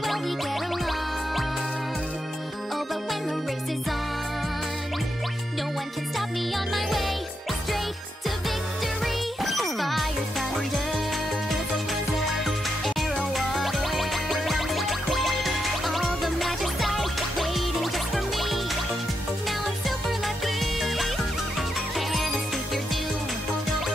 Where we get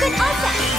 good offer!